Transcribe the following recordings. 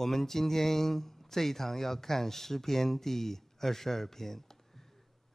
我们今天这一堂要看诗篇第二十二篇，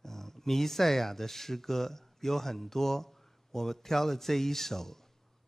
嗯，弥赛亚的诗歌有很多，我挑了这一首，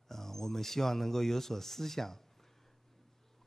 嗯，我们希望能够有所思想。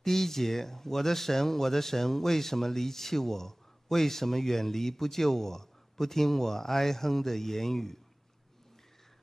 第一节，我的神，我的神，为什么离弃我？为什么远离不救我？不听我哀哼的言语？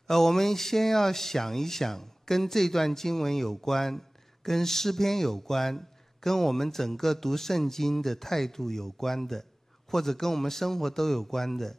呃，我们先要想一想，跟这段经文有关，跟诗篇有关。跟我们整个读圣经的态度有关的，或者跟我们生活都有关的，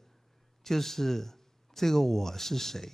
就是这个我是谁？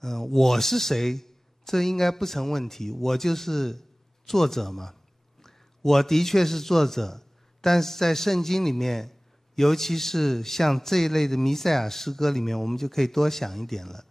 嗯，我是谁？这应该不成问题。我就是作者嘛。我的确是作者，但是在圣经里面，尤其是像这一类的弥赛亚诗歌里面，我们就可以多想一点了。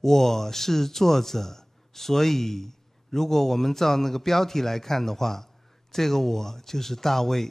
我是作者，所以。如果我们照那个标题来看的话，这个我就是大卫，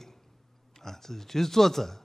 啊，这就是作者。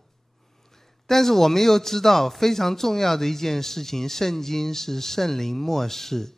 但是我们又知道非常重要的一件事情：圣经是圣灵默示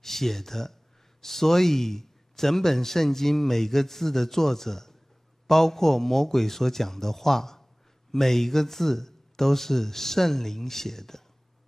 写的，所以整本圣经每个字的作者，包括魔鬼所讲的话，每一个字都是圣灵写的。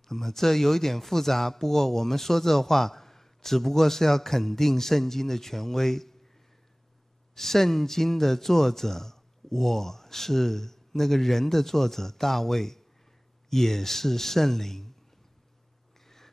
那么这有一点复杂，不过我们说这话。只不过是要肯定圣经的权威。圣经的作者，我是那个人的作者大卫，也是圣灵。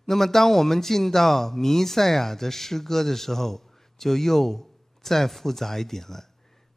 那么，当我们进到弥赛亚的诗歌的时候，就又再复杂一点了。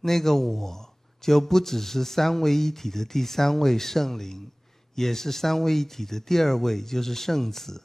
那个我就不只是三位一体的第三位圣灵，也是三位一体的第二位，就是圣子。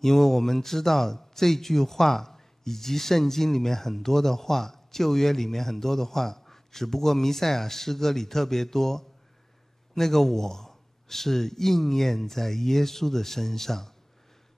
因为我们知道这句话，以及圣经里面很多的话，旧约里面很多的话，只不过弥赛亚诗歌里特别多。那个我是应验在耶稣的身上，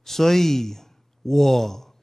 所以我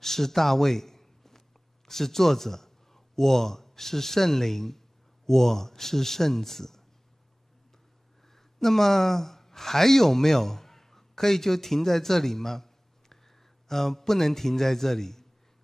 是大卫，是作者，我是圣灵，我是圣子。那么还有没有？可以就停在这里吗？嗯，不能停在这里。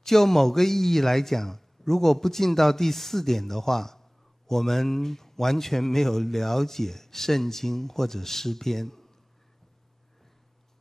就某个意义来讲，如果不进到第四点的话，我们完全没有了解圣经或者诗篇。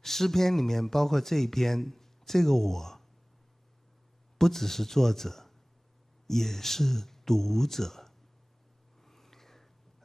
诗篇里面包括这一篇，这个我不只是作者，也是读者。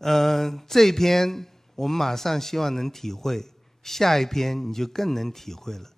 嗯，这一篇我们马上希望能体会。下一篇你就更能体会了，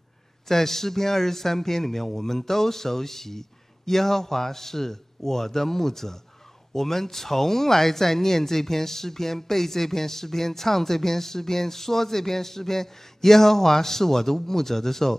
在诗篇二十三篇里面，我们都熟悉耶和华是我的牧者。我们从来在念这篇诗篇、背这篇诗篇、唱这篇诗篇、说这篇诗篇，耶和华是我的牧者的时候，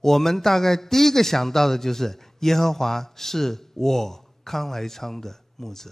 我们大概第一个想到的就是耶和华是我康来昌的牧者。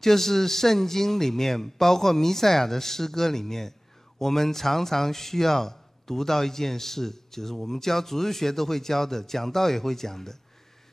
就是圣经里面，包括弥赛亚的诗歌里面。我们常常需要读到一件事，就是我们教主日学都会教的，讲道也会讲的，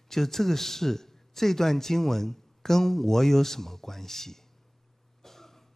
就这个事，这段经文跟我有什么关系？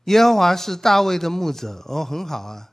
耶和华是大卫的牧者，哦，很好啊。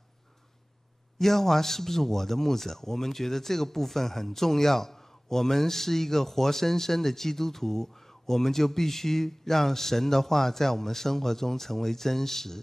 耶和华是不是我的牧者？我们觉得这个部分很重要。我们是一个活生生的基督徒，我们就必须让神的话在我们生活中成为真实。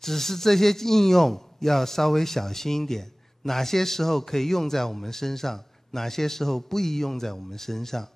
只是这些应用要稍微小心一点，哪些时候可以用在我们身上，哪些时候不宜用在我们身上。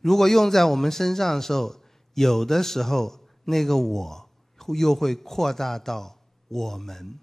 如果用在我们身上的时候，有的时候那个我又会扩大到我们，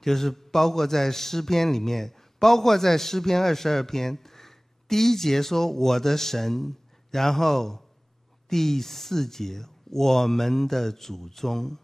就是包括在诗篇里面，包括在诗篇二十二篇第一节说我的神，然后第四节我们的祖宗。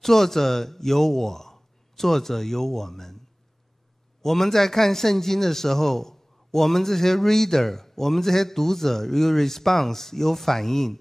作者有我，作者有我们。我们在看圣经的时候，我们这些 reader，我们这些读者有 response，有反应。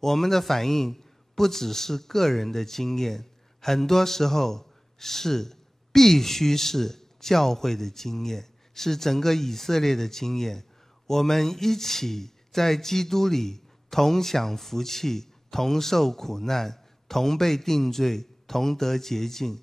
我们的反应不只是个人的经验，很多时候是必须是教会的经验，是整个以色列的经验。我们一起在基督里同享福气，同受苦难，同被定罪。同得洁净，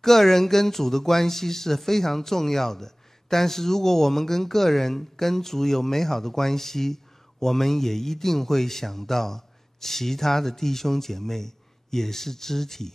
个人跟主的关系是非常重要的。但是，如果我们跟个人、跟主有美好的关系，我们也一定会想到其他的弟兄姐妹也是肢体。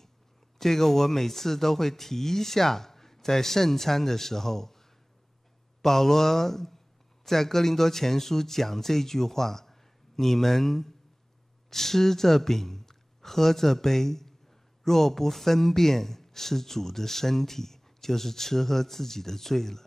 这个我每次都会提一下，在圣餐的时候，保罗在哥林多前书讲这句话：你们吃这饼，喝这杯，若不分辨是主的身体，就是吃喝自己的罪了。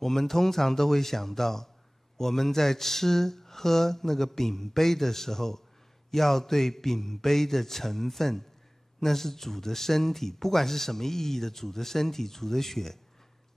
我们通常都会想到，我们在吃喝那个饼杯的时候，要对饼杯的成分。那是主的身体，不管是什么意义的主的身体、主的血，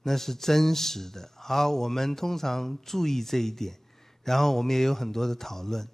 那是真实的。好，我们通常注意这一点，然后我们也有很多的讨论。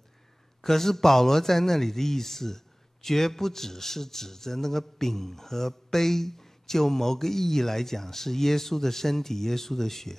可是保罗在那里的意思，绝不只是指着那个饼和杯，就某个意义来讲是耶稣的身体、耶稣的血。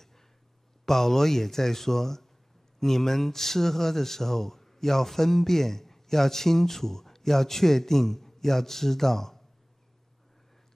保罗也在说，你们吃喝的时候要分辨，要清楚，要确定。要知道，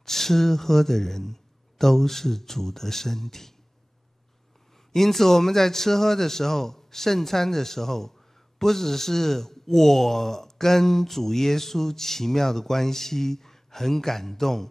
吃喝的人都是主的身体。因此，我们在吃喝的时候、圣餐的时候，不只是我跟主耶稣奇妙的关系很感动，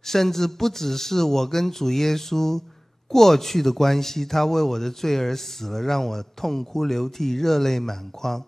甚至不只是我跟主耶稣过去的关系，他为我的罪而死了，让我痛哭流涕、热泪满眶，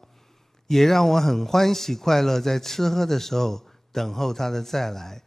也让我很欢喜快乐，在吃喝的时候。等候他的再来，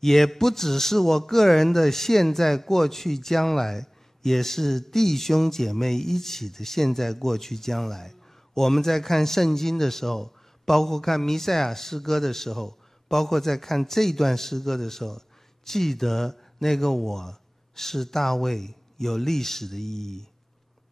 也不只是我个人的现在、过去、将来，也是弟兄姐妹一起的现在、过去、将来。我们在看圣经的时候，包括看弥赛亚诗歌的时候，包括在看这段诗歌的时候，记得那个我是大卫，有历史的意义；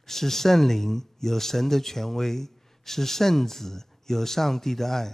是圣灵，有神的权威；是圣子，有上帝的爱；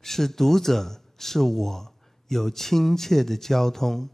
是读者。是我有亲切的交通，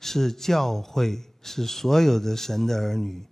是教会，是所有的神的儿女，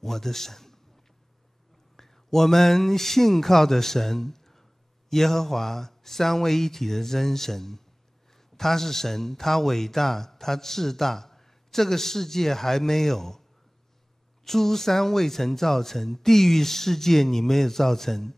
我的神。我们信靠的神，耶和华三位一体的真神，他是神，他伟大，他至大。这个世界还没有，诸山未曾造成，地狱世界你没有造成，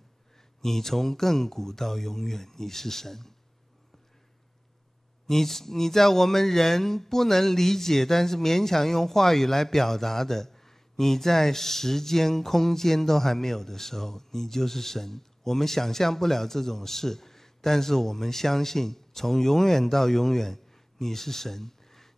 你从亘古到永远，你是神。你你在我们人不能理解，但是勉强用话语来表达的，你在时间空间都还没有的时候，你就是神。我们想象不了这种事，但是我们相信，从永远到永远，你是神，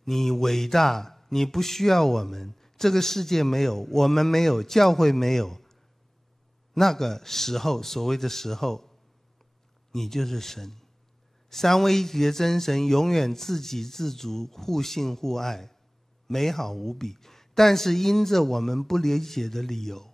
你伟大，你不需要我们，这个世界没有，我们没有，教会没有，那个时候，所谓的时候，你就是神。三位一体的真神永远自给自足、互信互爱，美好无比。但是因着我们不理解的理由，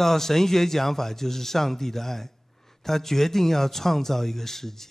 照神学讲法，就是上帝的爱，他决定要创造一个世界，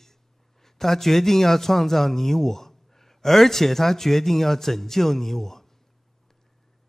他决定要创造你我，而且他决定要拯救你我。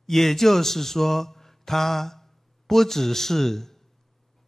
也就是说，他不只是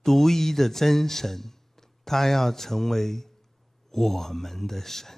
独一的真神。他要成为我们的神，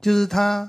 就是他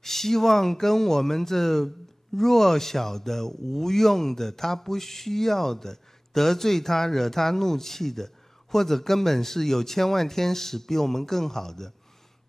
希望跟我们这弱小的、无用的、他不需要的、得罪他、惹他怒气的，或者根本是有千万天使比我们更好的，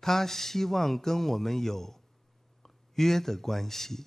他希望跟我们有约的关系。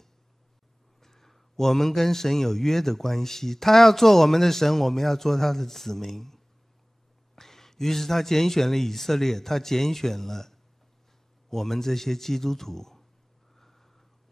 我们跟神有约的关系，他要做我们的神，我们要做他的子民。于是他拣选了以色列，他拣选了我们这些基督徒。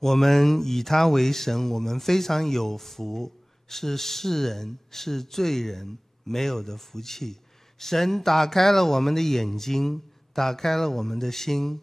我们以他为神，我们非常有福，是世人是罪人没有的福气。神打开了我们的眼睛，打开了我们的心，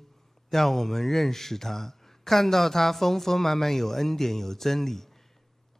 让我们认识他，看到他丰丰满满有恩典有真理，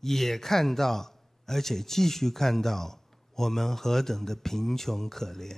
也看到而且继续看到。我们何等的贫穷可怜！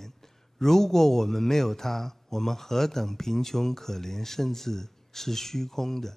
如果我们没有他，我们何等贫穷可怜，甚至是虚空的；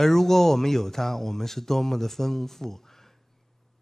而如果我们有他，我们是多么的丰富！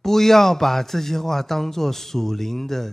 不要把这些话当作属灵的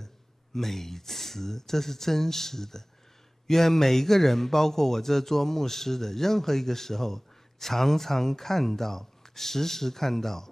美词，这是真实的。愿每一个人，包括我这做牧师的，任何一个时候，常常看到、时时看到，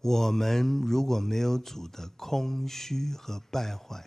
我们如果没有主的空虚和败坏，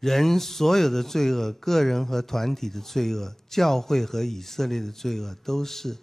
人所有的罪恶，个人和团体的罪恶，教会和以色列的罪恶，都是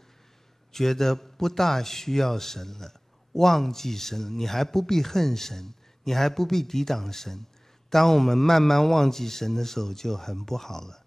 觉得不大需要神了，忘记神了。你还不必恨神，你还不必抵挡神。当我们慢慢忘记神的时候，就很不好了。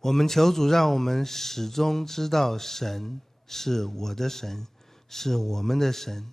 我们求主让我们始终知道神是我的神，是我们的神。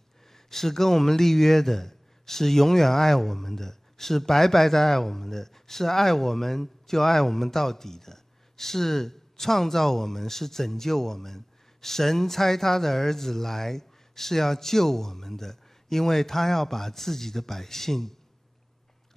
是跟我们立约的，是永远爱我们的，是白白的爱我们的，是爱我们就爱我们到底的，是创造我们，是拯救我们。神差他的儿子来是要救我们的，因为他要把自己的百姓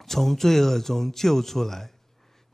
从罪恶中救出来。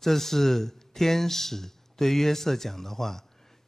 这是天使对约瑟讲的话，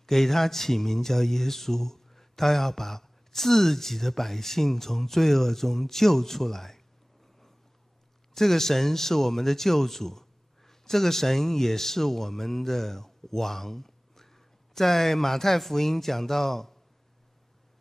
给他起名叫耶稣，他要把。自己的百姓从罪恶中救出来。这个神是我们的救主，这个神也是我们的王。在马太福音讲到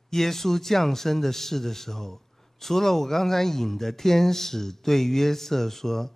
耶稣降生的事的时候，除了我刚才引的天使对约瑟说，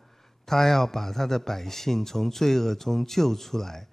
他要把他的百姓从罪恶中救出来，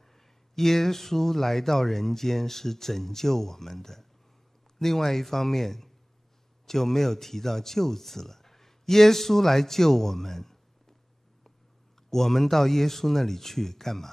耶稣来到人间是拯救我们的。另外一方面，就没有提到救字了。耶稣来救我们，我们到耶稣那里去干嘛？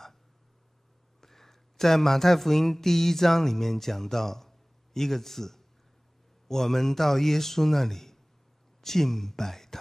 在马太福音第一章里面讲到一个字：我们到耶稣那里敬拜他。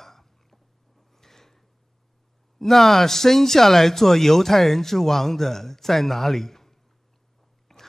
那生下来做犹太人之王的在哪里？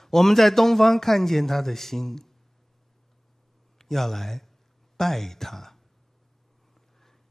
我们在东方看见他的心。要来拜他，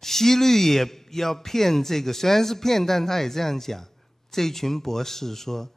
希律也要骗这个，虽然是骗，但他也这样讲。这群博士说：“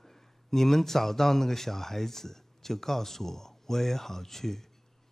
你们找到那个小孩子，就告诉我，我也好去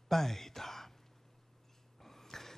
拜他。”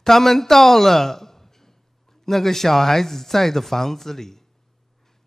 他们到了那个小孩子在的房子里，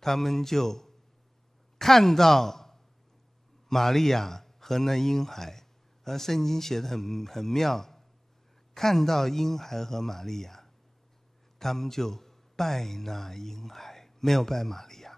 他们就看到玛利亚和那婴孩。而圣经写的很很妙，看到婴孩和玛利亚，他们就拜那婴孩，没有拜玛利亚，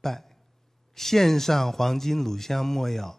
拜献上黄金、乳香、莫药。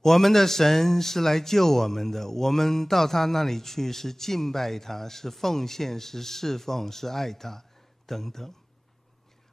我们的神是来救我们的，我们到他那里去是敬拜他，是奉献，是侍奉，是爱他，等等。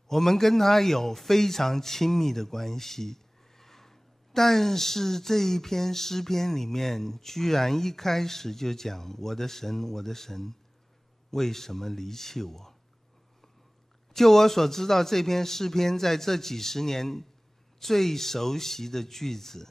我们跟他有非常亲密的关系。但是这一篇诗篇里面，居然一开始就讲我的神，我的神，为什么离弃我？就我所知道，这篇诗篇在这几十年最熟悉的句子、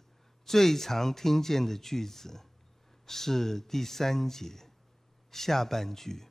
最常听见的句子，是第三节下半句：“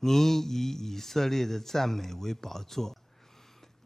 你以以色列的赞美为宝座。”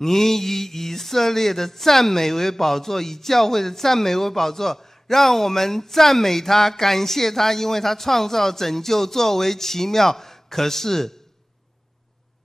你以以色列的赞美为宝座，以教会的赞美为宝座，让我们赞美他，感谢他，因为他创造、拯救，作为奇妙。可是，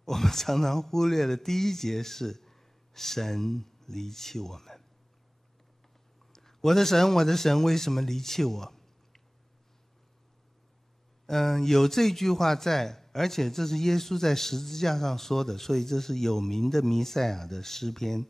我们常常忽略的第一节是：神离弃我们。我的神，我的神，为什么离弃我？嗯，有这句话在。而且这是耶稣在十字架上说的，所以这是有名的弥赛亚的诗篇。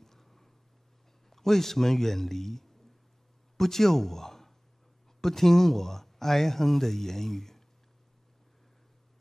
为什么远离，不救我，不听我哀哼的言语？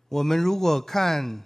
我们如果看，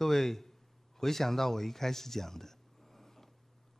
各位回想到我一开始讲的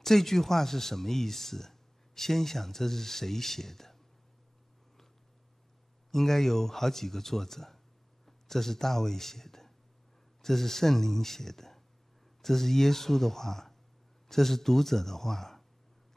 这句话是什么意思？先想这是谁写的？应该有好几个作者，这是大卫写的。这是圣灵写的，这是耶稣的话，这是读者的话，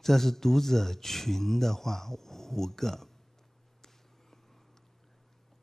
这是读者群的话，五个。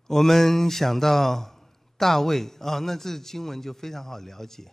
我们想到大卫啊，那这经文就非常好了解。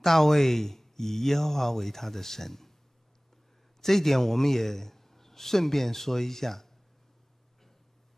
大卫以耶和华为他的神，这一点我们也顺便说一下。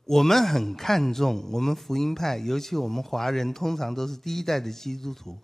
我们很看重我们福音派，尤其我们华人，通常都是第一代的基督徒。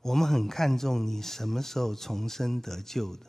我们很看重你什么时候重生得救的，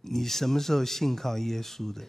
你什么时候信靠耶稣的，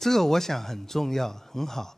这个我想很重要，很好。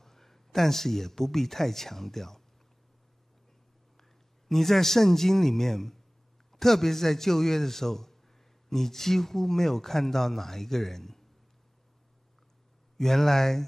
但是也不必太强调。你在圣经里面，特别是在旧约的时候，你几乎没有看到哪一个人，原来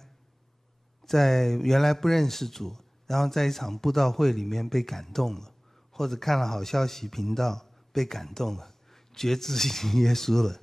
在原来不认识主，然后在一场布道会里面被感动了，或者看了好消息频道被感动了，觉知信耶稣了，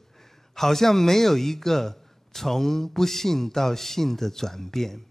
好像没有一个从不信到信的转变，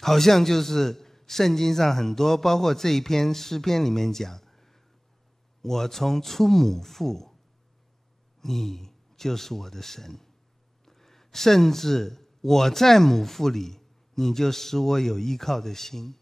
好像就是。圣经上很多，包括这一篇诗篇里面讲：“我从出母腹，你就是我的神；甚至我在母腹里，你就使我有依靠的心。”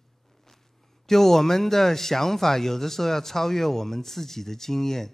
就我们的想法，有的时候要超越我们自己的经验。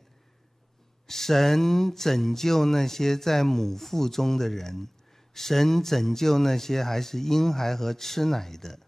神拯救那些在母腹中的人，神拯救那些还是婴孩和吃奶的。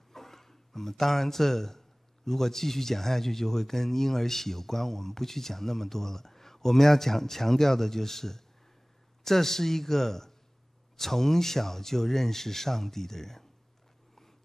那么，当然，这如果继续讲下去，就会跟婴儿洗有关。我们不去讲那么多了。我们要讲强调的就是，这是一个从小就认识上帝的人，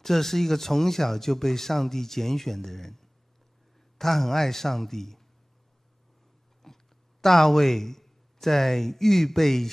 这是一个从小就被上帝拣选的人，他很爱上帝。大卫在预备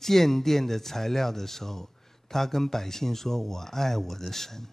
建殿的材料的时候，他跟百姓说：“我爱我的神。”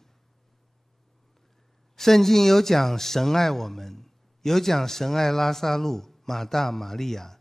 圣经有讲神爱我们，有讲神爱拉萨路、马大、玛利亚，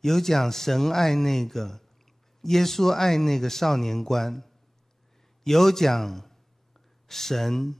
有讲神爱那个耶稣爱那个少年官，有讲神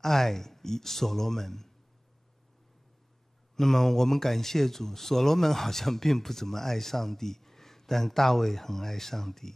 爱所罗门。那么我们感谢主，所罗门好像并不怎么爱上帝，但大卫很爱上帝。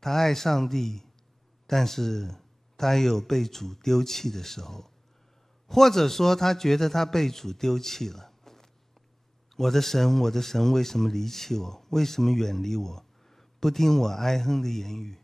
他爱上帝，但是他也有被主丢弃的时候。或者说，他觉得他被主丢弃了。我的神，我的神，为什么离弃我？为什么远离我？不听我哀哼的言语。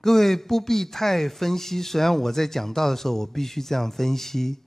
各位不必太分析，虽然我在讲道的时候，我必须这样分析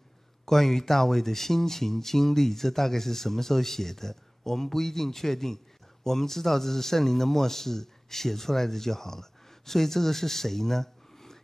关于大卫的心情经历。这大概是什么时候写的？我们不一定确定。我们知道这是圣灵的末世写出来的就好了。所以这个是谁呢？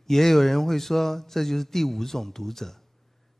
也有人会说，这就是第五种读者，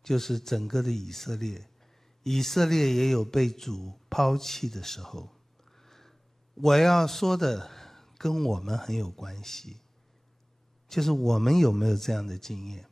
就是整个的以色列。以色列也有被主抛弃的时候。我要说的跟我们很有关系，就是我们有没有这样的经验？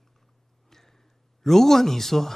如果你说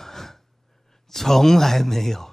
从来没有，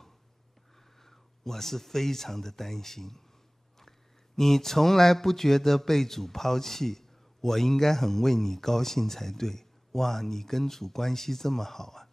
我是非常的担心。你从来不觉得被主抛弃？我应该很为你高兴才对，哇！你跟主关系这么好啊，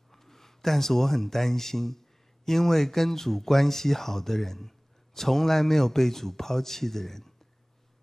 但是我很担心，因为跟主关系好的人，从来没有被主抛弃的人，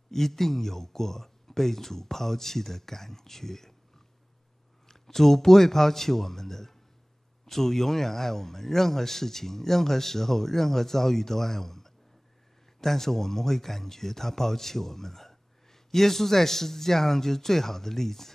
一定有过被主抛弃的感觉。主不会抛弃我们的，主永远爱我们，任何事情、任何时候、任何遭遇都爱我们，但是我们会感觉他抛弃我们了。耶稣在十字架上就是最好的例子，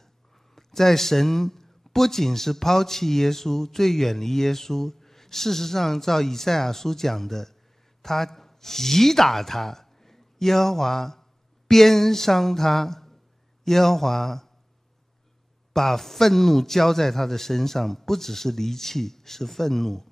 在神不仅是抛弃耶稣、最远离耶稣，事实上，照以赛亚书讲的，他击打他，耶和华鞭伤他，耶和华把愤怒浇在他的身上，不只是离弃，是愤怒。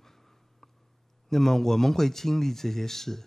那么我们会经历这些事，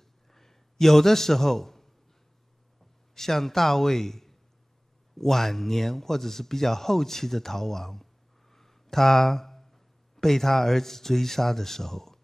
有的时候。像大卫晚年或者是比较后期的逃亡，他被他儿子追杀的时候，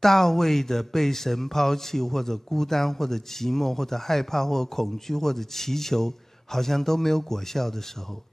大卫的被神抛弃，或者孤单，或者寂寞，或者害怕，或者恐惧，或者祈求，好像都没有果效的时候，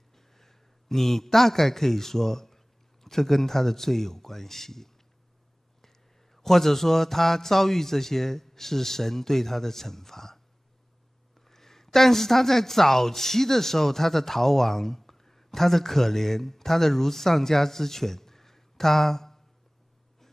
你大概可以说，这跟他的罪有关系。或者说，他遭遇这些是神对他的惩罚。但是他在早期的时候，他的逃亡，他的可怜，他的如丧家之犬，他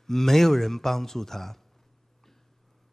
没有人帮助他。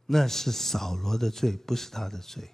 那是扫罗的罪，不是他的罪。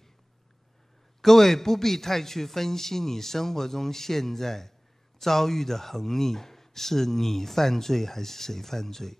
各位不必太去分析你生活中现在遭遇的横逆，是你犯罪还是谁犯罪？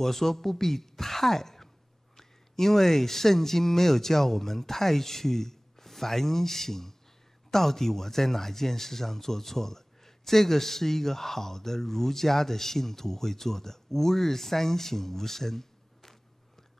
我说不必太，因为圣经没有叫我们太去反省到底我在哪一件事上做错了？这个是一个好的儒家的信徒会做的。吾日三省吾身。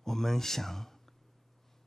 我们想，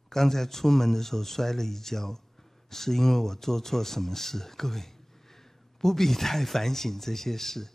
刚才出门的时候摔了一跤，是因为我做错什么事？各位，不必太反省这些事，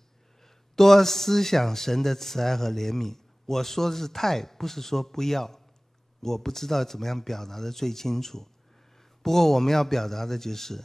多思想神的慈爱和怜悯。我说的是太，不是说不要。我不知道怎么样表达的最清楚。不过我们要表达的就是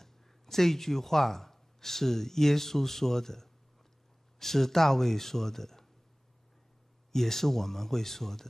这句话。是耶稣说的，是大卫说的，也是我们会说的。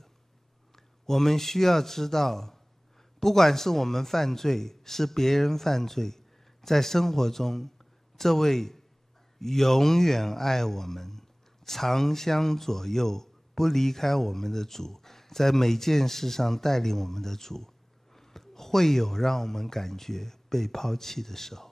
我们需要知道，不管是我们犯罪，是别人犯罪，在生活中，这位永远爱我们、常相左右、不离开我们的主，在每件事上带领我们的主，会有让我们感觉被抛弃的时候。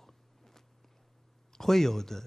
会有的。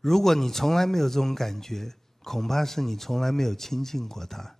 如果你从来没有这种感觉，恐怕是你从来没有亲近过他，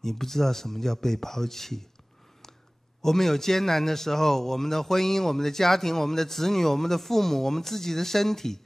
你不知道什么叫被抛弃。我们有艰难的时候，我们的婚姻、我们的家庭、我们的子女、我们的父母、我们自己的身体，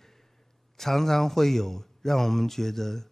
常常会有让我们觉得：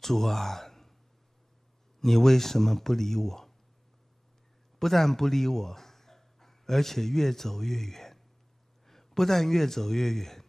主啊，你为什么不理我？不但不理我，而且越走越远。不但越走越远，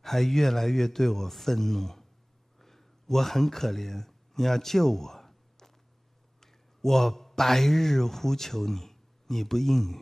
还越来越对我愤怒。我很可怜，你要救我。我白日呼求你，你不应允；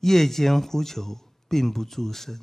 夜间呼求，并不助声。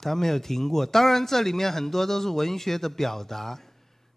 他没有停过。当然，这里面很多都是文学的表达，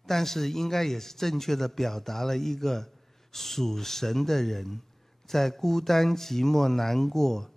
但是应该也是正确的表达了一个属神的人在孤单、寂寞、难过。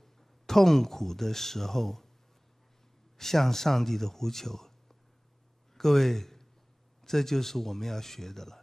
痛苦的时候，向上帝的呼求。各位，这就是我们要学的了。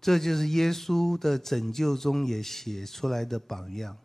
这就是耶稣的拯救中也写出来的榜样。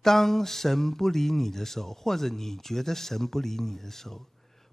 当神不理你的时候，或者你觉得神不理你的时候，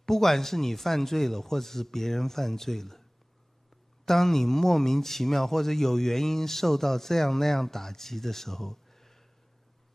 不管是你犯罪了，或者是别人犯罪了，当你莫名其妙或者有原因受到这样那样打击的时候，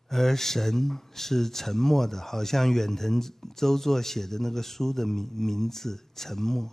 而神是沉默的，好像远藤周作写的那个书的名名字“沉默”。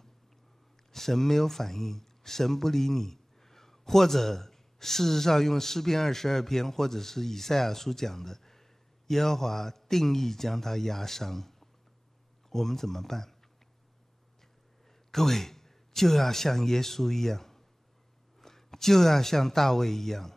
神没有反应，神不理你，或者事实上用诗篇二十二篇，或者是以赛亚书讲的，耶和华定义将他压伤，我们怎么办？各位就要像耶稣一样，就要像大卫一样。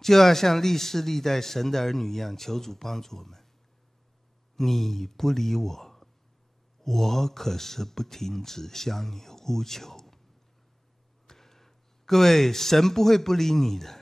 就要像历世历代神的儿女一样，求主帮助我们。你不理我，我可是不停止向你呼求。各位，神不会不理你的，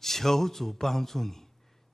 求主帮助你，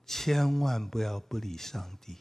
千万不要不理上帝。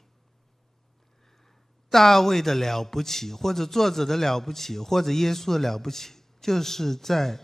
大卫的了不起，或者作者的了不起，或者耶稣的了不起，就是在。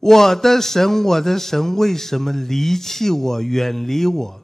我的神，我的神，为什么离弃我、远离我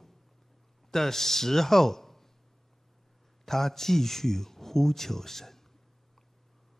的时候，他继续呼求神。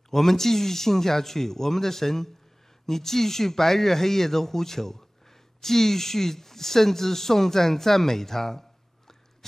我们继续信下去，我们的神，你继续白日黑夜都呼求，继续甚至颂赞赞美他，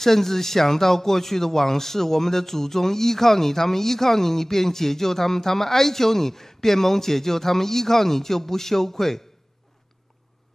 甚至想到过去的往事，我们的祖宗依靠你，他们依靠你，你便解救他们；他们哀求你。便蒙解救，他们依靠你就不羞愧。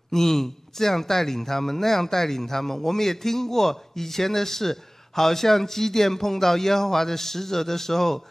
你这样带领他们，那样带领他们。我们也听过以前的事，好像基甸碰到耶和华的使者的时候，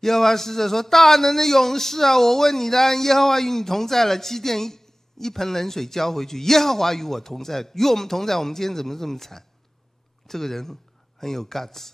耶和华使者说：“大能的勇士啊，我问你的，耶和华与你同在了。”基甸一一盆冷水浇回去：“耶和华与我同在，与我们同在。我们今天怎么这么惨？”这个人很有 guts。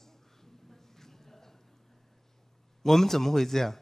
我们怎么会这样？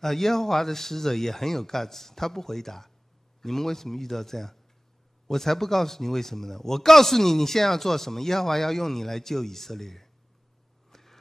啊，耶和华的使者也很有 guts，他不回答。你们为什么遇到这样？我才不告诉你为什么呢！我告诉你，你现在要做什么？耶和华要用你来救以色列人。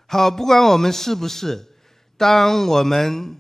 好，不管我们是不是，当我们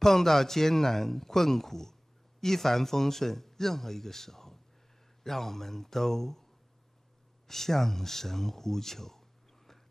碰到艰难困苦、一帆风顺，任何一个时候，让我们都向神呼求，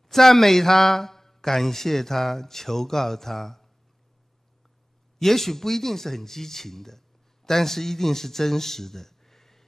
赞美他，感谢他，求告他。也许不一定是很激情的，但是一定是真实的。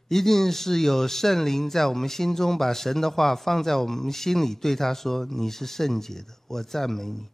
一定是有圣灵在我们心中，把神的话放在我们心里，对他说：“你是圣洁的，我赞美你。”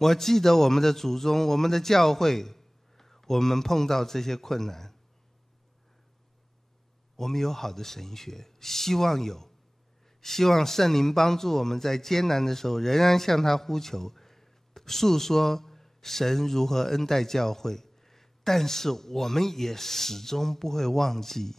我记得我们的祖宗，我们的教会，我们碰到这些困难，我们有好的神学，希望有，希望圣灵帮助我们在艰难的时候仍然向他呼求，诉说神如何恩待教会，但是我们也始终不会忘记，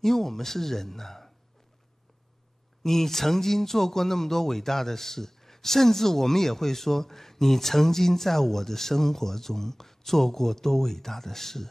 因为我们是人呐。你曾经做过那么多伟大的事。甚至我们也会说：“你曾经在我的生活中做过多伟大的事，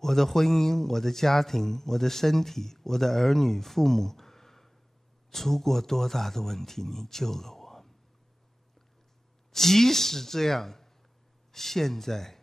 我的婚姻、我的家庭、我的身体、我的儿女、父母出过多大的问题，你救了我。即使这样，现在，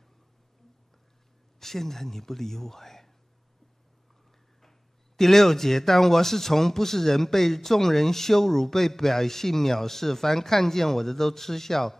现在你不理我哎。”第六节，但我是从不是人被众人羞辱，被百姓藐视，凡看见我的都嗤笑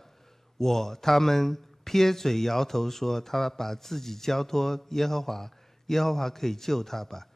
我。他们撇嘴摇头说：“他把自己交托耶和华，耶和华可以救他吧？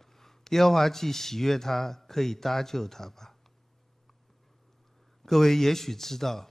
耶和华既喜悦他，可以搭救他吧？”各位也许知道，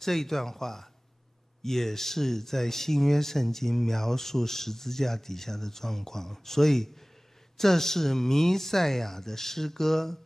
这一段话也是在新约圣经描述十字架底下的状况，所以。这是弥赛亚的诗歌，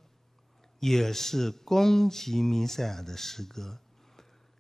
也是攻击弥赛亚的诗歌。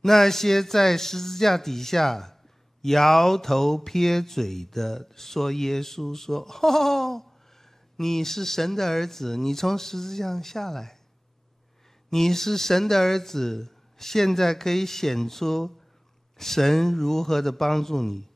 那些在十字架底下摇头撇嘴的说：“耶稣说，哦，你是神的儿子，你从十字架下来，你是神的儿子，现在可以显出神如何的帮助你，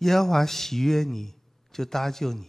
耶和华喜悦你，就搭救你。”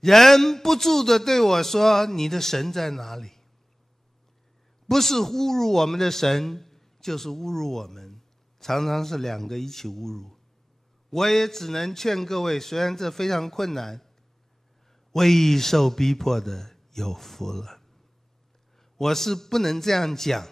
忍不住的对我说：“你的神在哪里？”不是侮辱我们的神，就是侮辱我们，常常是两个一起侮辱。我也只能劝各位，虽然这非常困难，未受逼迫的有福了。我是不能这样讲，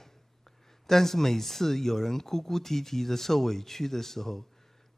但是每次有人哭哭啼啼的受委屈的时候，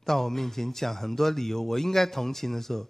到我面前讲很多理由，我应该同情的时候。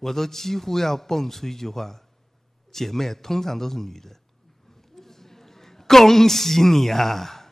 我都几乎要蹦出一句话：“姐妹，通常都是女的，恭喜你啊！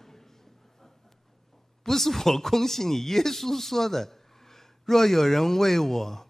不是我恭喜你，耶稣说的：若有人为我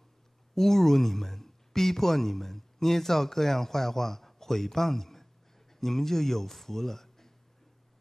侮辱你们、逼迫你们、捏造各样坏话、毁谤你们，你们就有福了。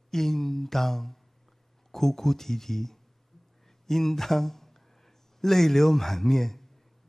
应当哭哭啼啼，应当泪流满面，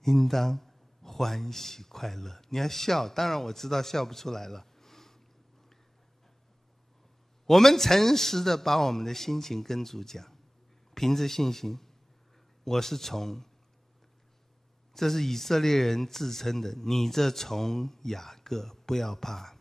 应当。”欢喜快乐，你要笑。当然我知道笑不出来了。我们诚实的把我们的心情跟主讲，凭着信心，我是从，这是以色列人自称的。你这从雅各不要怕。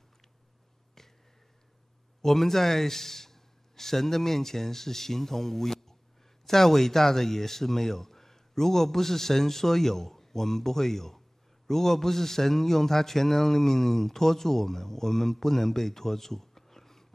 我们在神的面前是形同无有，再伟大的也是没有。如果不是神说有，我们不会有。如果不是神用他全能的命令拖住我们，我们不能被拖住。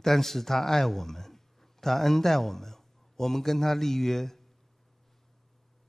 但是他爱我们，他恩待我们，我们跟他立约。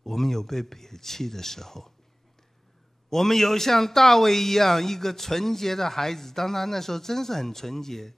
我们有被撇弃的时候，我们有像大卫一样一个纯洁的孩子。当他那时候真是很纯洁，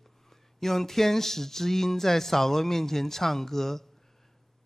用天使之音在扫罗面前唱歌，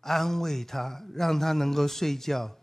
安慰他，让他能够睡觉，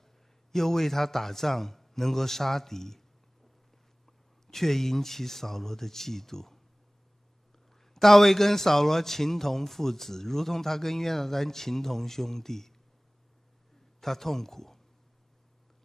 又为他打仗，能够杀敌。却引起扫罗的嫉妒。大卫跟扫罗情同父子，如同他跟约拿丹情同兄弟。他痛苦，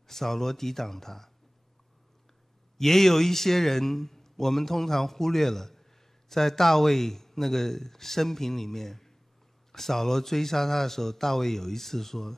扫罗抵挡他。也有一些人，我们通常忽略了，在大卫那个生平里面，扫罗追杀他的时候，大卫有一次说：“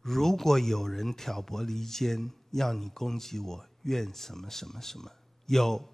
如果有人挑拨离间，要你攻击我，愿什么什么什么。”有，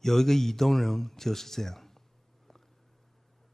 有一个以东人就是这样。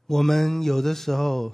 我们有的时候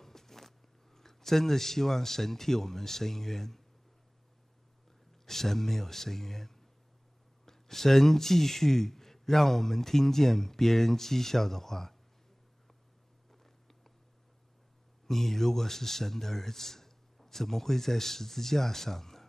真的希望神替我们伸冤，神没有伸冤，神继续让我们听见别人讥笑的话。你如果是神的儿子，怎么会在十字架上呢？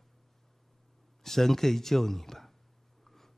神可以救你吧？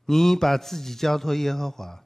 你把自己交托耶和华，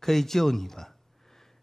可以救你吧。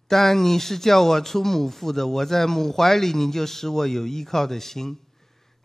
但你是叫我出母腹的，我在母怀里，你就使我有依靠的心。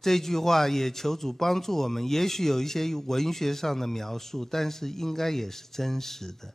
这句话也求主帮助我们。也许有一些文学上的描述，但是应该也是真实的。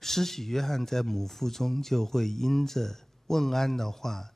施洗约翰在母腹中就会因着问安的话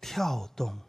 跳动，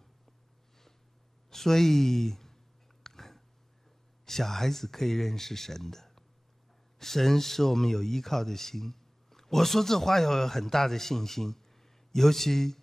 所以 小孩子可以认识神的。神使我们有依靠的心。我说这话要有很大的信心，尤其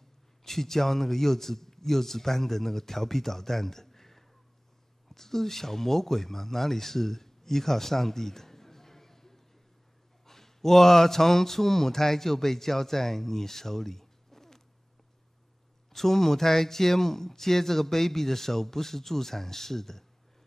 去教那个幼稚。幼稚班的那个调皮捣蛋的，这都是小魔鬼嘛？哪里是依靠上帝的？我从出母胎就被交在你手里。出母胎接接这个 baby 的手不是助产士的，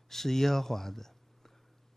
是耶和华的。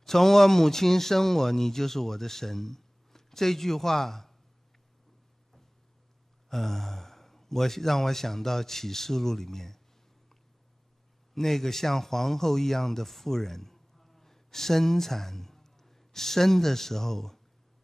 从我母亲生我，你就是我的神。这句话，嗯。我让我想到启示录里面那个像皇后一样的妇人，生产生的时候，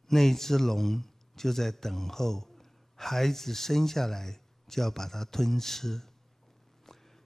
那只龙就在等候孩子生下来，就要把它吞吃。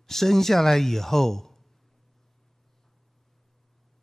生下来以后，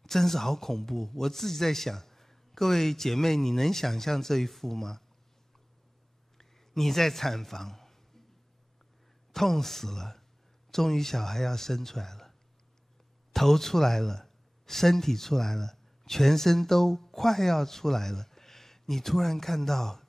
真是好恐怖！我自己在想，各位姐妹，你能想象这一幅吗？你在产房。痛死了，终于小孩要生出来了，头出来了，身体出来了，全身都快要出来了。你突然看到，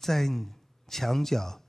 在墙角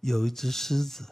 有一只狮子，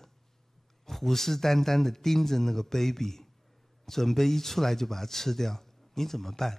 虎视眈眈的盯着那个 baby，准备一出来就把它吃掉。你怎么办？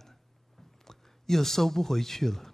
又收不回去了。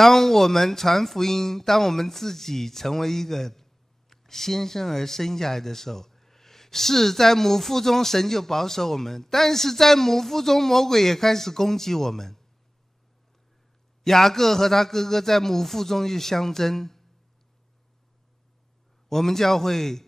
当我们传福音，当我们自己成为一个新生儿生下来的时候，是在母腹中神就保守我们，但是在母腹中魔鬼也开始攻击我们。雅各和他哥哥在母腹中就相争。我们教会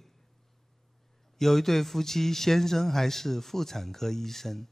有一对夫妻，先生还是妇产科医生，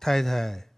太太。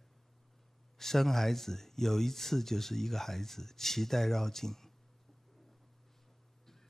生孩子有一次就是一个孩子脐带绕颈，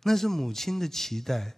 那是母亲的脐带，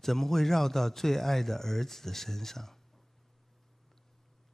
怎么会绕到最爱的儿子的身上？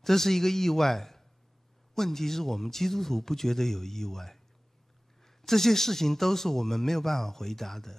这是一个意外。问题是我们基督徒不觉得有意外，这些事情都是我们没有办法回答的，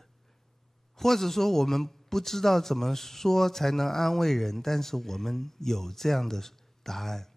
或者说我们不知道怎么说才能安慰人，但是我们有这样的答案。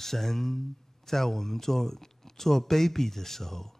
神在我们做做 baby 的时候，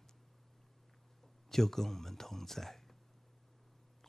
就跟我们同在。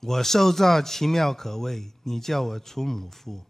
我受造奇妙可畏，你叫我出母腹。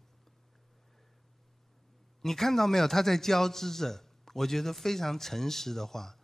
你看到没有？他在交织着，我觉得非常诚实的话。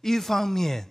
一方面，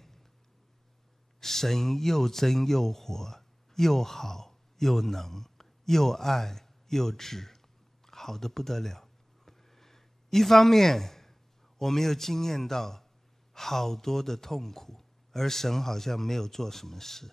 神又真又活，又好又能，又爱又智，好的不得了。一方面，我没有经验到好多的痛苦，而神好像没有做什么事。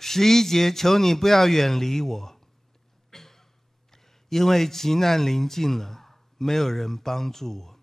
十一节，求你不要远离我，因为急难临近了，没有人帮助我。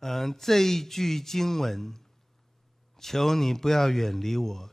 嗯，这一句经文，求你不要远离我，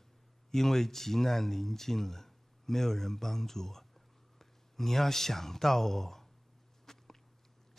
因为急难临近了，没有人帮助我。你要想到哦。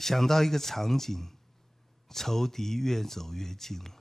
想到一个场景，仇敌越走越近了，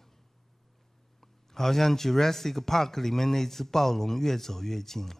好像 Jurassic Park 里面那只暴龙越走越近了，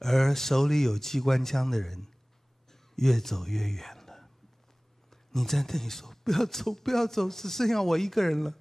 而手里有机关枪的人越走越远了。你在那里说：“不要走，不要走，只剩下我一个人了。”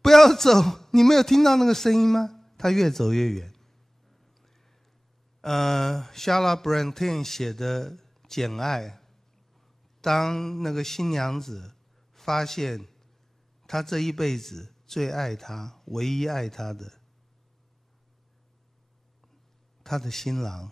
不要走，你没有听到那个声音吗？他越走越远。呃 s h a r l a b r a n t i n 写的。简爱，当那个新娘子发现她这一辈子最爱她、唯一爱她的她的新郎，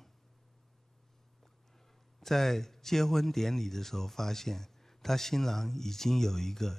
在结婚典礼的时候发现，她新郎已经有一个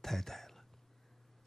太太了，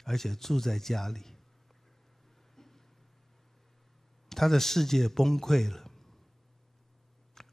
而且住在家里。他的世界崩溃了。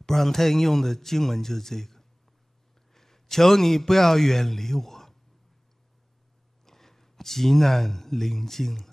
B r o n t a n 用的经文就是这个：“求你不要远离我，急难临近了。”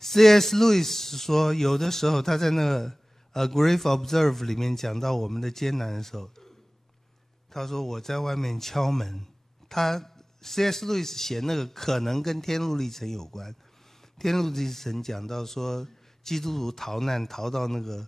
C.S. 路易斯说，有的时候他在那个《A Grief Observe》里面讲到我们的艰难的时候，他说我在外面敲门。他 C.S. 路易斯写那个可能跟天路历程有关。天路历程讲到说，基督徒逃难逃到那个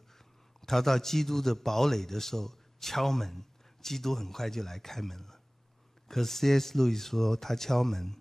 逃到基督的堡垒的时候敲门，基督很快就来开门了。可是 C.S. 路易斯说他敲门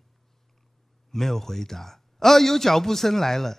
没有回答。啊，有脚步声来了，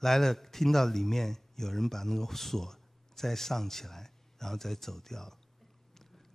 来了，听到里面有人把那个锁再上起来，然后再走掉。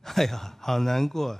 哎呀，好难过。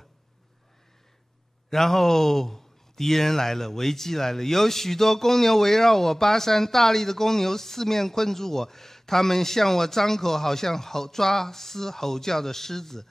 然后敌人来了，危机来了，有许多公牛围绕我，巴山大力的公牛四面困住我，他们向我张口，好像吼抓嘶吼叫的狮子。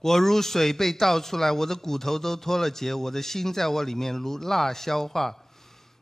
我如水被倒出来，我的骨头都脱了节，我的心在我里面如蜡消化。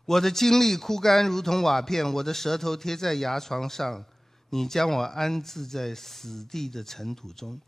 我的精力枯干，如同瓦片；我的舌头贴在牙床上，你将我安置在死地的尘土中。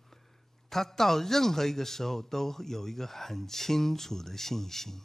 他到任何一个时候都有一个很清楚的信心，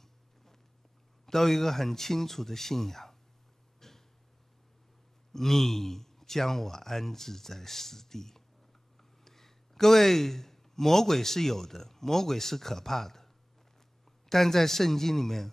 都有一个很清楚的信仰。你将我安置在死地。各位，魔鬼是有的，魔鬼是可怕的，但在圣经里面。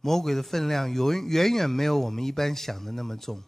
魔鬼的分量远远远没有我们一般想的那么重。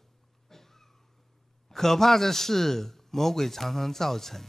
可怕的是，魔鬼常常造成，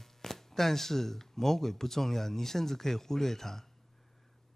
但是魔鬼不重要，你甚至可以忽略它。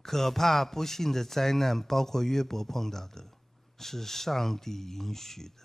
可怕不幸的灾难，包括约伯碰到的，是上帝允许的。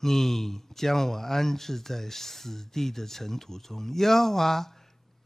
你将我安置在死地的尘土中，耶和华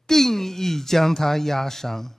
定义将他压伤。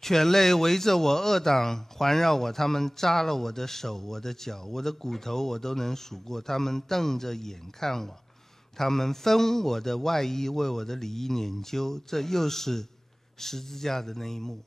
犬类围着我，恶党环绕我，他们扎了我的手、我的脚、我的骨头，我都能数过。他们瞪着眼看我，他们分我的外衣，为我的里衣研究。这又是十字架的那一幕。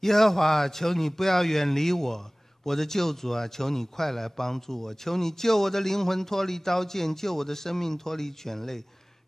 耶和华，求你不要远离我，我的救主啊！求你快来帮助我，求你救我的灵魂脱离刀剑，救我的生命脱离犬类，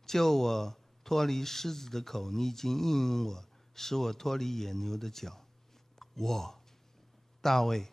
救我脱离狮子的口。你已经应允我。使我脱离野牛的脚，我，大卫，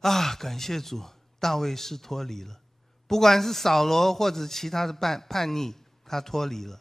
啊，感谢主，大卫是脱离了，不管是扫罗或者其他的叛叛逆，他脱离了。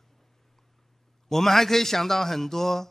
我们还可以想到很多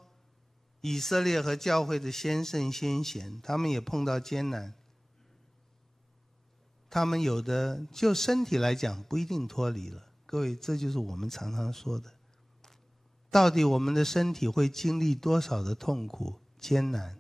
以色列和教会的先圣先贤，他们也碰到艰难，他们有的就身体来讲不一定脱离了。各位，这就是我们常常说的。到底我们的身体会经历多少的痛苦艰难？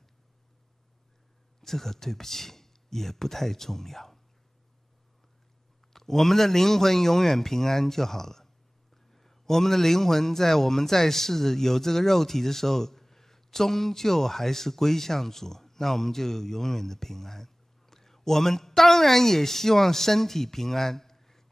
这个对不起，也不太重要。我们的灵魂永远平安就好了。我们的灵魂在我们在世有这个肉体的时候，终究还是归向主，那我们就有永远的平安。我们当然也希望身体平安，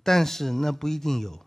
但是那不一定有。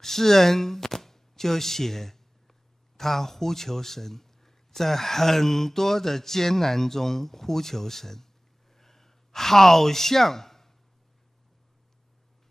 诗人。就写他呼求神，在很多的艰难中呼求神，好像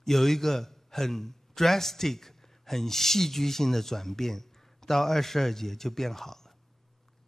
有一个很 drastic、很戏剧性的转变，到二十二节就变好了，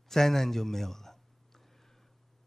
灾难就没有了。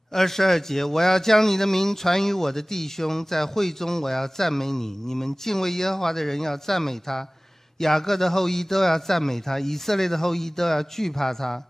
二十二节，我要将你的名传于我的弟兄，在会中我要赞美你，你们敬畏耶和华的人要赞美他。雅各的后裔都要赞美他，以色列的后裔都要惧怕他，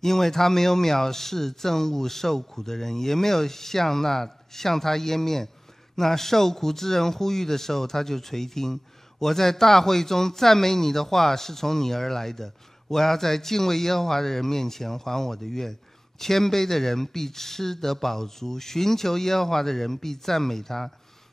因为他没有藐视憎恶受苦的人，也没有向那向他湮面。那受苦之人呼吁的时候，他就垂听。我在大会中赞美你的话是从你而来的。我要在敬畏耶和华的人面前还我的愿。谦卑的人必吃得饱足，寻求耶和华的人必赞美他。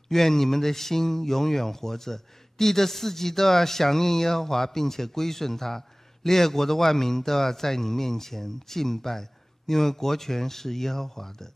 愿你们的心永远活着。地的四季都要想念耶和华，并且归顺他；列国的万民都要在你面前敬拜，因为国权是耶和华的，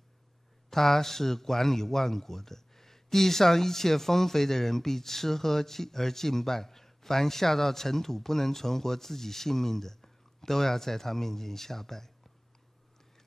他是管理万国的。地上一切丰肥的人必吃喝敬而敬拜，凡下到尘土不能存活自己性命的，都要在他面前下拜。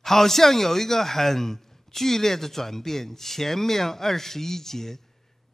好像有一个很剧烈的转变。前面二十一节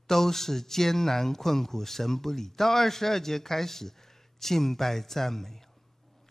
都是艰难困苦，神不理；到二十二节开始敬拜赞美，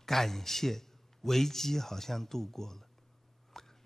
感谢，危机好像度过了。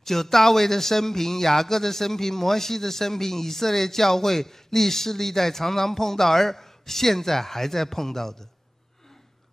就大卫的生平、雅各的生平、摩西的生平、以色列教会历世历代常常碰到，而现在还在碰到的，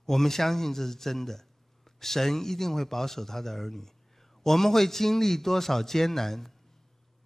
我们相信这是真的。神一定会保守他的儿女。我们会经历多少艰难，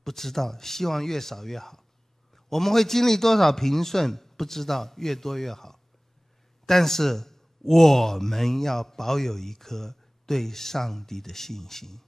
不知道，希望越少越好。我们会经历多少平顺，不知道，越多越好。但是我们要保有一颗对上帝的信心。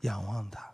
仰望他，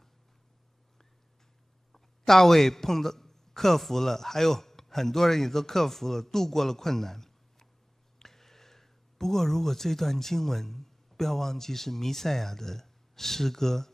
大卫碰到克服了，还有很多人也都克服了，度过了困难。不过，如果这段经文不要忘记是弥赛亚的诗歌，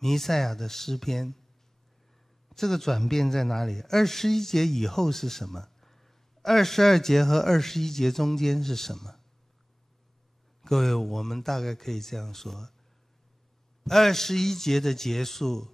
弥赛亚的诗篇，这个转变在哪里？二十一节以后是什么？二十二节和二十一节中间是什么？各位，我们大概可以这样说。二十一节的结束，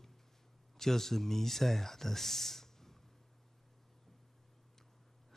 就是弥赛亚的死，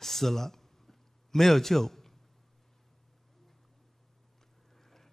死了，没有救。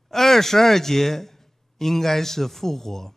二十二节应该是复活。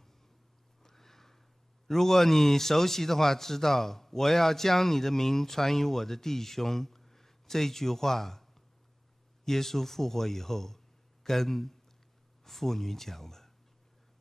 如果你熟悉的话，知道我要将你的名传于我的弟兄，这句话，耶稣复活以后，跟妇女讲了。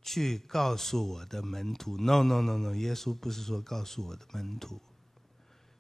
去告诉我的门徒，no no no no，耶稣不是说告诉我的门徒，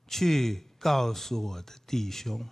去告诉我的弟兄，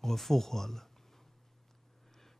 我复活了。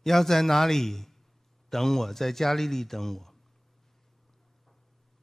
要在哪里等我？在加利利等我。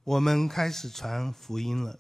我们开始传福音了。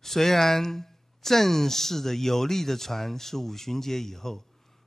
虽然正式的有力的传是五旬节以后，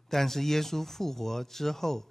但是耶稣复活之后。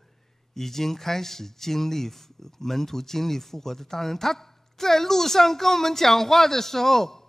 已经开始经历门徒经历复活的大人，他在路上跟我们讲话的时候，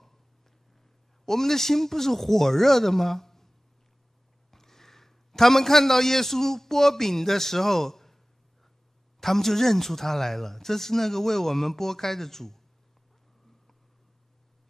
我们的心不是火热的吗？他们看到耶稣剥饼的时候，他们就认出他来了，这是那个为我们剥开的主。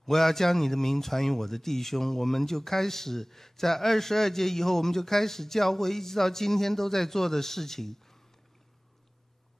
我要将你的名传于我的弟兄，我们就开始在二十二节以后，我们就开始教会，一直到今天都在做的事情。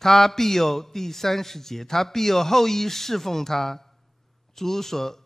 他必有第三十节，他必有后裔侍奉他，主所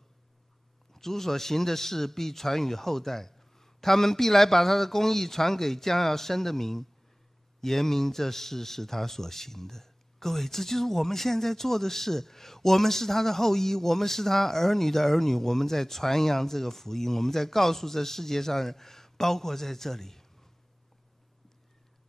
主所行的事必传于后代，他们必来把他的公义传给将要生的民，言明这事是他所行的。各位，这就是我们现在做的事。我们是他的后裔，我们是他儿女的儿女，我们在传扬这个福音，我们在告诉这世界上人，包括在这里，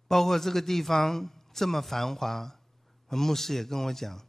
包括这个地方这么繁华。牧师也跟我讲，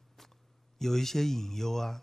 有一些隐忧啊。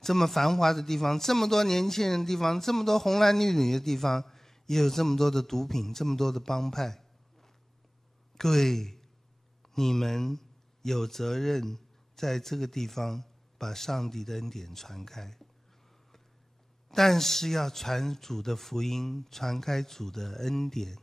这么繁华的地方，这么多年轻人的地方，这么多红男绿女的地方，也有这么多的毒品，这么多的帮派。各位，你们有责任在这个地方把上帝的恩典传开。但是要传主的福音，传开主的恩典，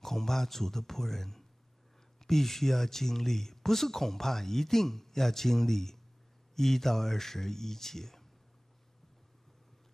恐怕主的仆人。必须要经历，不是恐怕一定要经历一到二十一节。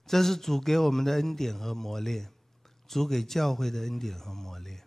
这是主给我们的恩典和磨练，主给教会的恩典和磨练。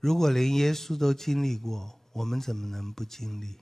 如果连耶稣都经历过，我们怎么能不经历？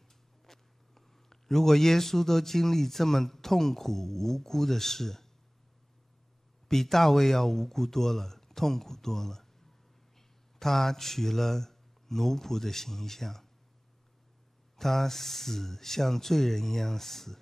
如果耶稣都经历这么痛苦无辜的事，比大卫要无辜多了，痛苦多了。他娶了。奴仆的形象，他死像罪人一样死。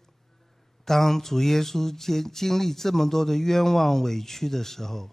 当主耶稣经经历这么多的冤枉委屈的时候，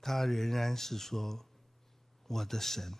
他仍然是说：“我的神，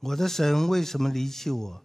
我的神，为什么离弃我？”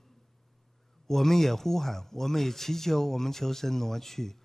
我们也呼喊，我们也祈求，我们求神挪去，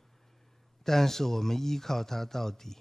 但是我们依靠他到底。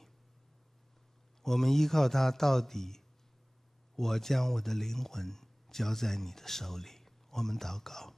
我们依靠他到底，我将我的灵魂交在你的手里。我们祷告，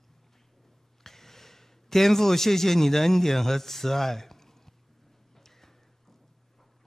天父，谢谢你的恩典和慈爱。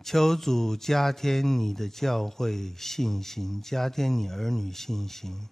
求主加添你的教会信心，加添你儿女信心。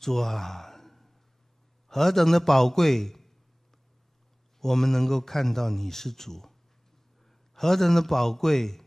主啊，何等的宝贵！我们能够看到你是主，何等的宝贵！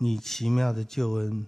你奇妙的救恩，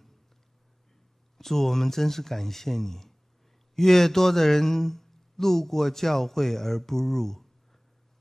主，我们真是感谢你。越多的人路过教会而不入，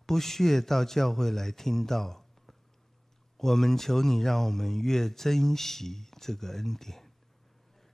不屑到教会来听到。我们求你，让我们越珍惜这个恩典，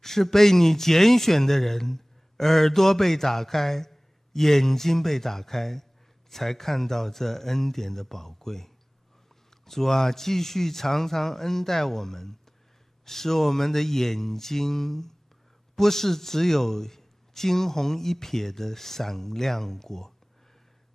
是被你拣选的人，耳朵被打开，眼睛被打开，才看到这恩典的宝贵。主啊，继续常常恩待我们，使我们的眼睛不是只有惊鸿一瞥的闪亮过，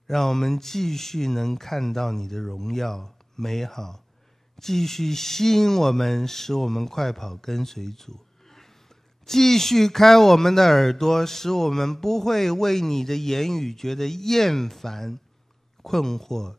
让我们继续能看到你的荣耀美好。继续吸引我们，使我们快跑跟随主；继续开我们的耳朵，使我们不会为你的言语觉得厌烦、困惑，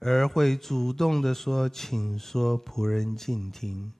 而会主动的说：“请说，仆人静听；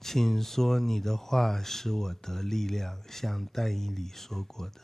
请说，你的话使我得力量。”像但以里说过的，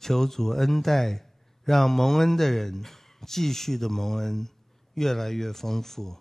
求主恩待，让蒙恩的人继续的蒙恩，越来越丰富。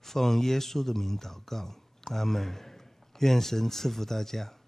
奉耶稣的名祷告，阿门。愿神赐福大家。